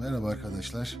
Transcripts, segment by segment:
Merhaba arkadaşlar.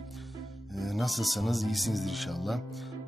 Ee, nasılsınız? İyisinizdir inşallah.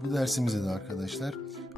Bu dersimizde de arkadaşlar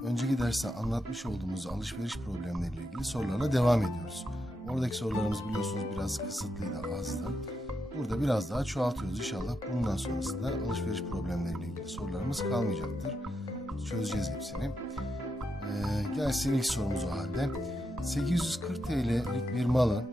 önceki derste anlatmış olduğumuz alışveriş problemleriyle ilgili sorularla devam ediyoruz. Oradaki sorularımız biliyorsunuz biraz kısıtlıydı, azdı. Burada biraz daha çoğaltıyoruz inşallah. Bundan sonrasında alışveriş problemleriyle ilgili sorularımız kalmayacaktır. Çözeceğiz hepsini. Ee, gelsin ilk sorumuz o halde. 840 TL'lik bir malın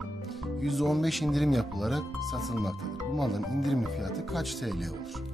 %15 indirim yapılarak satılmaktadır. Bu malın indirimli fiyatı kaç TL olur?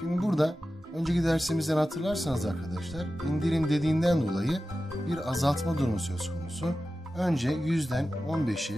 Şimdi burada önceki dersimizden hatırlarsanız arkadaşlar indirim dediğinden dolayı bir azaltma durumu söz konusu. Önce 100'den 15'i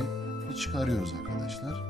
bir çıkarıyoruz arkadaşlar.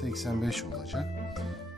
85 olacak.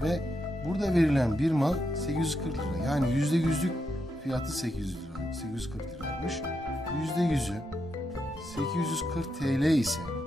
Ve burada verilen bir mal 840 lira. Yani %100'lük fiyatı 800 lira. 840 liraymış. %100'ü 840 TL ise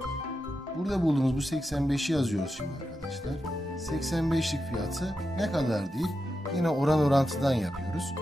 burada bulduğumuz bu 85'i yazıyoruz şimdi arkadaşlar. 85'lik fiyatı ne kadar değil yine oran orantıdan yapıyoruz.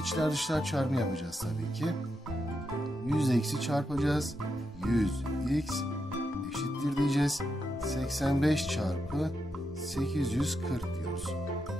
İçler dışlar çarpımı yapacağız tabii ki. 100 eksi çarpacağız. 100 x eşittir diyeceğiz. 85 çarpı 840 diyoruz.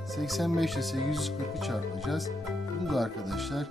85 ile 840'ı çarpacağız. Bu da arkadaşlar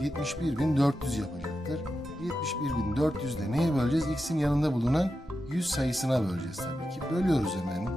71.400 yapacaktır. 71.400'de neye böleceğiz? X'in yanında bulunan 100 sayısına böleceğiz tabii ki. Bölüyoruz hemen.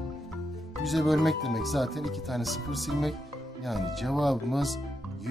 100'e bölmek demek zaten iki tane sıfır silmek. Yani cevabımız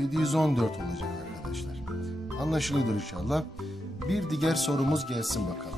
714 olacak arkadaşlar. Anlaşılıyordur inşallah. Bir diğer sorumuz gelsin bakalım.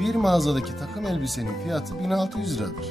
Bir mağazadaki takım elbisenin fiyatı 1600 liradır.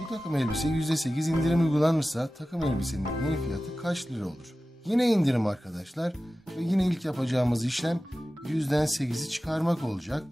Bu takım elbise %8 indirim uygulanırsa takım elbisenin yeni fiyatı kaç lira olur? Yine indirim arkadaşlar ve yine ilk yapacağımız işlem 100'den 8'i çıkarmak olacak.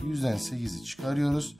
100'den 8'i çıkarıyoruz.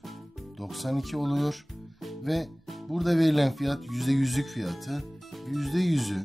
92 oluyor ve burada verilen fiyat %100'lük fiyatı. %100'ü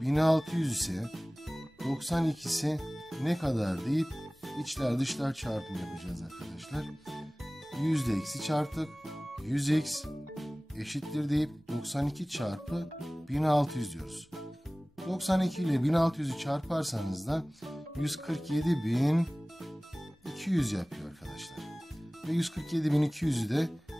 1600 ise 92'si ne kadar deyip içler dışlar çarpımı yapacağız arkadaşlar. 100 ile x'i çarptık. 100x eşittir deyip 92 çarpı 1600 diyoruz. 92 ile 1600'ü çarparsanız da 147.200 yapıyor arkadaşlar. Ve 147.200'ü de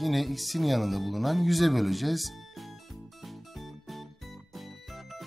yine x'in yanında bulunan 100'e böleceğiz.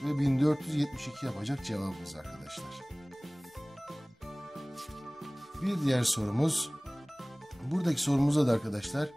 Ve 1472 yapacak cevabımız arkadaşlar. Bir diğer sorumuz. Buradaki sorumuzda da arkadaşlar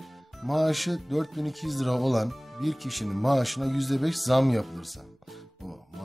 maaşı 4200 lira olan bir kişinin maaşına %5 zam yapılırsa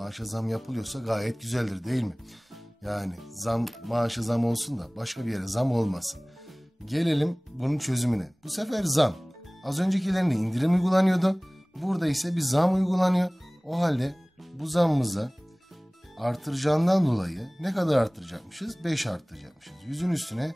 maaşa zam yapılıyorsa gayet güzeldir değil mi? Yani zam maaşa zam olsun da başka bir yere zam olmasın. Gelelim bunun çözümüne. Bu sefer zam. Az öncekilerinde indirim uygulanıyordu. Burada ise bir zam uygulanıyor. O halde bu zammıza artıracağından dolayı ne kadar artıracakmışız? 5 artıracakmışız. Yüzün üstüne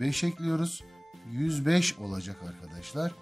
5 ekliyoruz. 105 olacak arkadaşlar.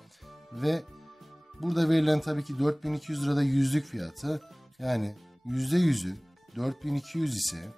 Ve burada verilen tabii ki 4200 lirada yüzlük fiyatı. Yani %100'ü 4200 ise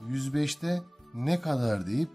105'te ne kadar deyip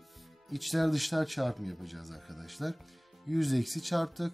içler dışlar çarpımı yapacağız arkadaşlar. 100 eksi çarptık.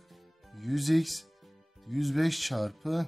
100x 105 çarpı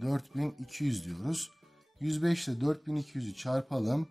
4200 diyoruz. 105 ile 4200'ü çarpalım.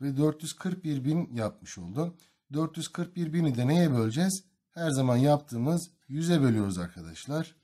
Ve 441 bin yapmış oldu. 441 bini de neye böleceğiz? Her zaman yaptığımız 100'e bölüyoruz arkadaşlar.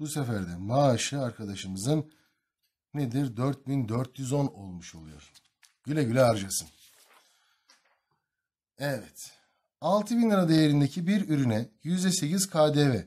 Bu sefer de maaşı arkadaşımızın nedir? 4410 olmuş oluyor. Güle güle harcasın. Evet. 6000 lira değerindeki bir ürüne %8 KDV.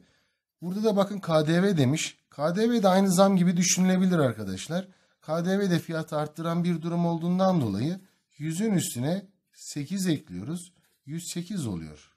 Burada da bakın KDV demiş. KDV de aynı zam gibi düşünülebilir arkadaşlar. KDV de fiyat arttıran bir durum olduğundan dolayı 100'ün üstüne 8 ekliyoruz. 108 oluyor.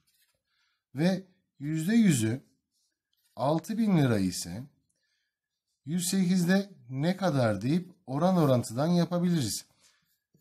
Ve %100'ü 6000 lira ise 108'de ne kadar deyip oran orantıdan yapabiliriz.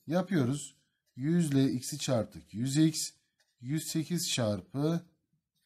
Yapıyoruz. 100 ile x'i çarptık. 100x 108 çarpı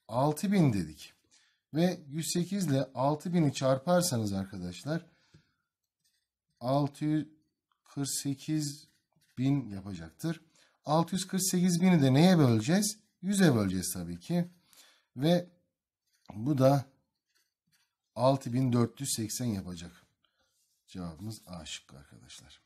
6000 dedik. Ve 108 ile 6000'i çarparsanız arkadaşlar 648 bin yapacaktır. 648 bini de neye böleceğiz? 100'e böleceğiz tabii ki. Ve bu da 6480 yapacak. Cevabımız A şıkkı arkadaşlar.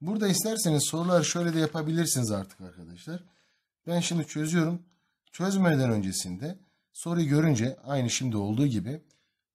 Burada isterseniz soruları şöyle de yapabilirsiniz artık arkadaşlar. Ben şimdi çözüyorum. Çözmeden öncesinde soruyu görünce aynı şimdi olduğu gibi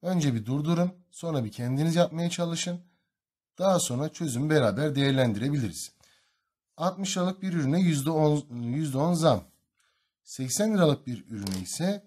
önce bir durdurun. Sonra bir kendiniz yapmaya çalışın. Daha sonra çözümü beraber değerlendirebiliriz. 60 liralık bir ürüne %10, %10 zam. 80 liralık bir ürüne ise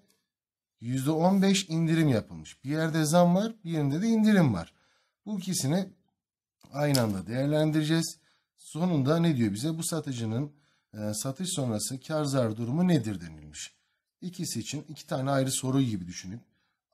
%15 indirim yapılmış. Bir yerde zam var, bir yerinde de indirim var. Bu ikisini aynı anda değerlendireceğiz. Sonunda ne diyor bize? Bu satıcının e, satış sonrası kar zar durumu nedir denilmiş. İkisi için iki tane ayrı soru gibi düşünüp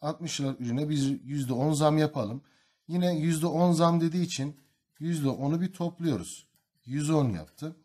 60 liralık ürüne biz %10 zam yapalım. Yine %10 zam dediği için %10'u bir topluyoruz. 110 yaptı.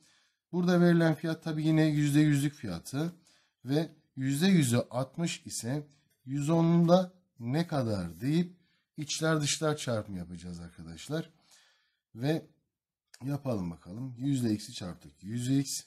Burada verilen fiyat tabii yine %100'lük fiyatı ve %100'ü 60 ise 110'unda ne kadar deyip içler dışlar çarpımı yapacağız arkadaşlar. Ve yapalım bakalım. X'i çarptık. 100x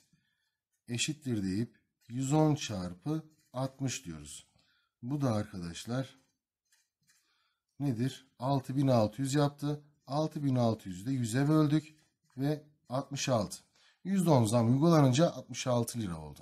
eşittir deyip 110 çarpı 60 diyoruz. Bu da arkadaşlar nedir? 6600 yaptı. 6600'ü de 100'e böldük ve 66. %10 zam uygulanınca 66 lira oldu.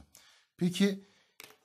Peki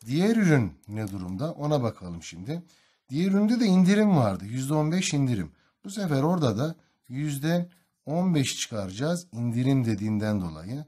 diğer ürün ne durumda? Ona bakalım şimdi. Diğer üründe de indirim vardı. %15 indirim. Bu sefer orada da %15 çıkaracağız. indirim dediğinden dolayı.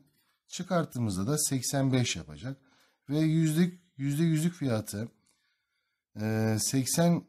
Çıkarttığımızda da 85 yapacak. Ve yüzlük, yüzde yüzlük fiyatı 80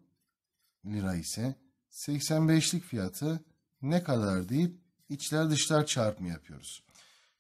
lira ise 85'lik fiyatı ne kadar deyip içler dışlar çarpımı yapıyoruz.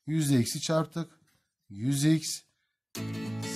Yüzde eksi çarptık. 100x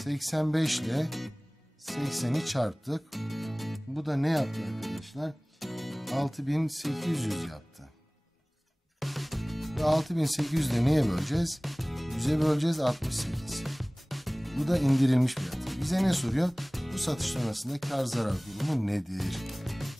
85 ile 80'i çarptık. Bu da ne yaptı arkadaşlar? 6800 yaptı. Ve 6800 de neye böleceğiz? 100'e böleceğiz 68. Bu da indirilmiş fiyat. Bize ne soruyor? Bu satış sonrasında kar zarar durumu nedir?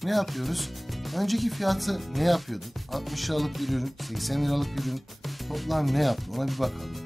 Ne yapıyoruz? Önceki fiyatı ne yapıyorduk? 60 liralık bir ürün, 80 liralık bir ürün. Toplam ne yaptı? Ona bir bakalım.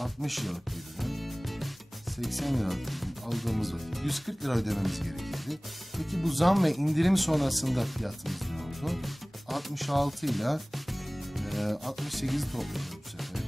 60 liralık bir 80 liralık bir ürün aldığımız vakit 140 lira ödememiz gerekirdi. Peki bu zam ve indirim sonrasında fiyatımız ne oldu? 66 ile 68'i topladı bu sefer.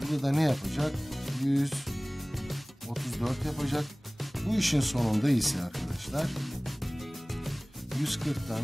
Burada da ne yapacak? 134 yapacak. Bu işin sonunda ise arkadaşlar 140'tan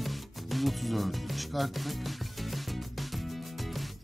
134'ü çıkarttık.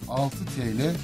6 TL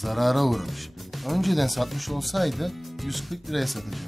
zarara uğramış. Önceden satmış olsaydı 140 liraya satacak.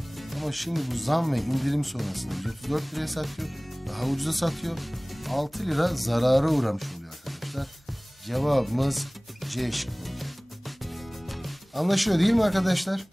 Ama şimdi bu zam ve indirim sonrasında 134 liraya satıyor. Daha ucuza satıyor. 6 lira zarara uğramış oluyor arkadaşlar. Cevabımız C şıkkı olacak. Anlaşılıyor değil mi arkadaşlar?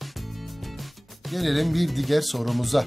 Gelelim bir diğer sorumuza.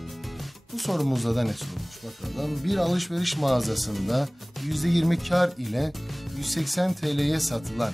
Bu sorumuzda da ne sorulmuş bakalım. Bir alışveriş mağazasında %20 kar ile 180 TL'ye satılan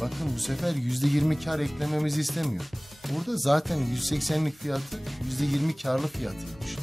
Bakın bu sefer %20 kar eklememizi istemiyor. Burada zaten 180'lik fiyatı %20 karlı fiyatıymış.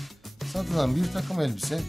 Satılan bir takım elbise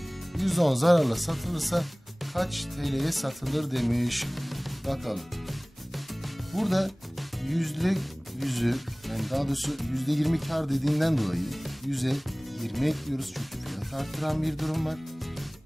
%10 zararla satılırsa kaç TL'ye satılır demiş. Bakalım. Burada yüzde yüzü yani daha doğrusu yüzde yirmi kar dediğinden dolayı yüze 20 ekliyoruz çünkü fiyat arttıran bir durum var.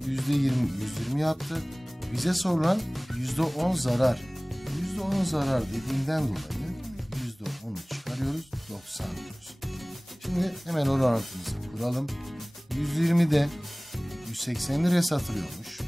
Yüzde yirmi, yüz yirmi yaptı. Bize sorulan yüzde on zarar. Yüzde on zarar dediğinden dolayı çıkarıyoruz 90 diyoruz. Şimdi hemen orantımızı kuralım. 120'de 180 liraya satılıyormuş.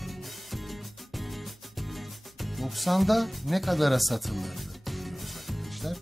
90'da ne kadara diyoruz arkadaşlar.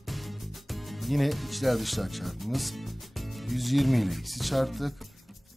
Yine içler dışlar çarpımız 120 ile x'i çarptık.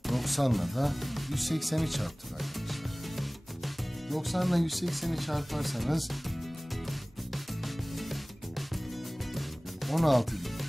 90 ile da 180'i çarptık arkadaşlar. 90 ile 180'i çarparsanız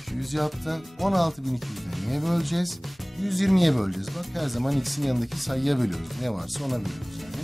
16.200 yaptı. 16.200'de neye böleceğiz? 120'ye böleceğiz. Bak her zaman x'in yanındaki sayıya bölüyoruz. Ne varsa ona bölüyoruz yani.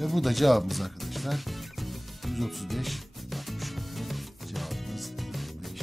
Ve bu da cevabımız arkadaşlar. 135 yapmış olduk. Cevabımız 5.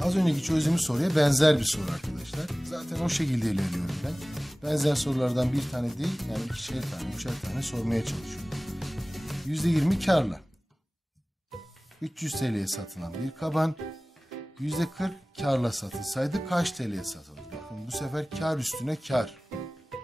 Az önceki çözümü soruya benzer bir soru arkadaşlar. Zaten o şekilde ilerliyorum ben. Benzer sorulardan bir tane değil yani ikişer tane, üçer tane sormaya çalışıyorum. %20 karla. 300 TL'ye satılan bir kaban %40 karla satılsaydı kaç TL'ye satılır? Bakın bu sefer kar üstüne kar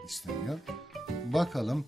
isteniyor. Bakalım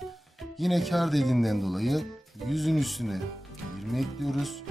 yine kar dediğinden dolayı 100'ün üstüne 20 ekliyoruz.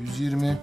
120.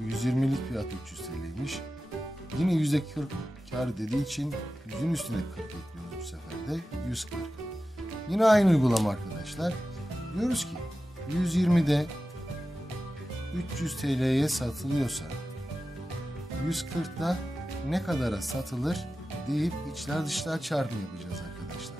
120'lik fiyat 300 TL'ymiş. Yine %40 kar dediği için 100'ün üstüne 40 ekliyoruz bu sefer de 140. Yine aynı uygulama arkadaşlar. Diyoruz ki 120'de 300 TL'ye satılıyorsa 140'da ne kadara satılır deyip içler dışlar çarpımı yapacağız arkadaşlar.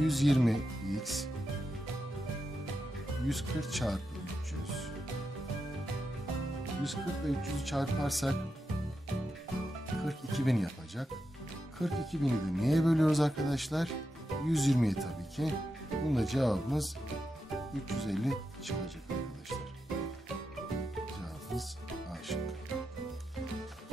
120 x 140 çarpı 300 140 ile 300'ü çarparsak 42 bin yapacak. 42 bini de neye bölüyoruz arkadaşlar? 120'ye tabii ki. Bunda cevabımız 350 çıkacak arkadaşlar.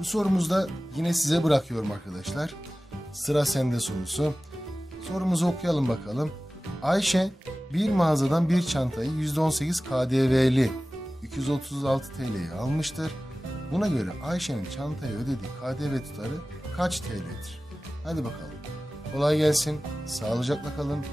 Bu sorumuzda yine size bırakıyorum arkadaşlar. Sıra sende sorusu. Sorumuzu okuyalım bakalım. Ayşe bir mağazadan bir çantayı %18 KDV'li 236 TL'ye almıştır. Buna göre Ayşe'nin çantaya ödediği KDV tutarı kaç TL'dir? Hadi bakalım. Kolay gelsin. Sağlıcakla kalın.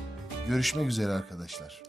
Görüşmek üzere arkadaşlar.